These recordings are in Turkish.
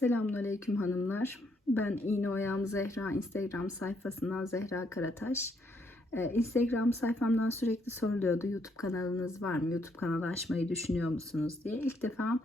Selamünaleyküm hanımlar. Ben İğne Oyağım Zehra Instagram sayfasından Zehra Karataş. Ee, Instagram sayfamdan sürekli soruluyordu YouTube kanalınız var mı? YouTube kanalı açmayı düşünüyor musunuz diye. İlk defa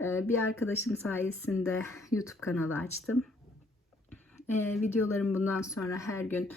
e, bir arkadaşım sayesinde YouTube kanalı açtım. Ee, videolarım bundan sonra her gün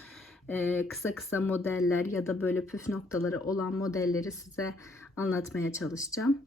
e, kısa kısa modeller ya da böyle püf noktaları olan modelleri size anlatmaya çalışacağım.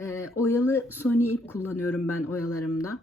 E, oyalı Sony ip kullanıyorum ben oyalarımda.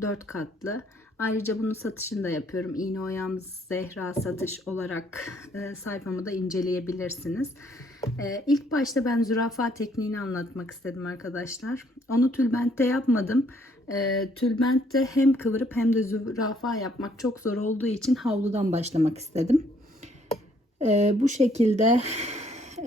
4 katlı. Ayrıca bunun satışını da yapıyorum. İğne Zehra satış olarak e, sayfamı da inceleyebilirsiniz. E, ilk başta ben zürafa tekniğini anlatmak istedim arkadaşlar. Onu tülbentte yapmadım. E, tülbentte hem kıvırıp hem de zürafa yapmak çok zor olduğu için havludan başlamak istedim. E, bu şekilde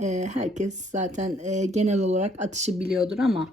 e, herkes zaten e, genel olarak atışı biliyordur ama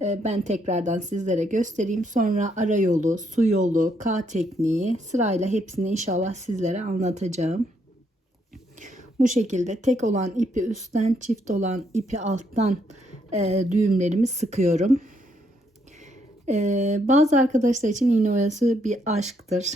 ben tekrardan sizlere göstereyim. Sonra ara yolu, su yolu, K tekniği sırayla hepsini inşallah sizlere anlatacağım. Bu şekilde tek olan ipi üstten, çift olan ipi alttan e, düğümlerimi sıkıyorum. E, bazı arkadaşlar için iğne oyası bir aşktır.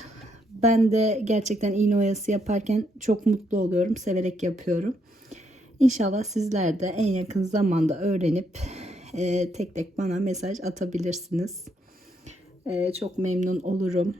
Ben de gerçekten iğne oyası yaparken çok mutlu oluyorum. Severek yapıyorum. İnşallah sizler de en yakın zamanda öğrenip e, tek tek bana mesaj atabilirsiniz. E, çok memnun olurum.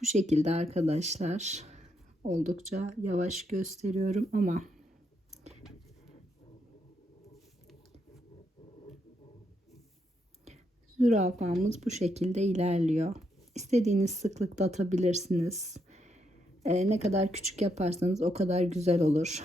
Bu şekilde arkadaşlar. Oldukça yavaş gösteriyorum ama zürafamız bu şekilde ilerliyor. İstediğiniz sıklıkta atabilirsiniz. E, ne kadar küçük yaparsanız o kadar güzel olur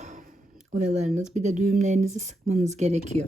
oyalarınız. Bir de düğümlerinizi sıkmanız gerekiyor.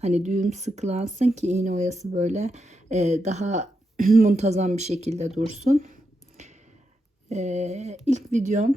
Hani düğüm sıkılansın ki iğne oyası böyle e, daha muntazam bir şekilde dursun. E, ilk videom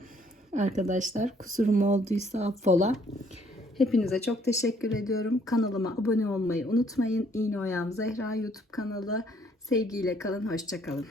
arkadaşlar kusurum olduysa affola. Hepinize çok teşekkür ediyorum. Kanalıma abone olmayı unutmayın. İğne Oyam Zehra YouTube kanalı. Sevgiyle kalın. Hoşçakalın.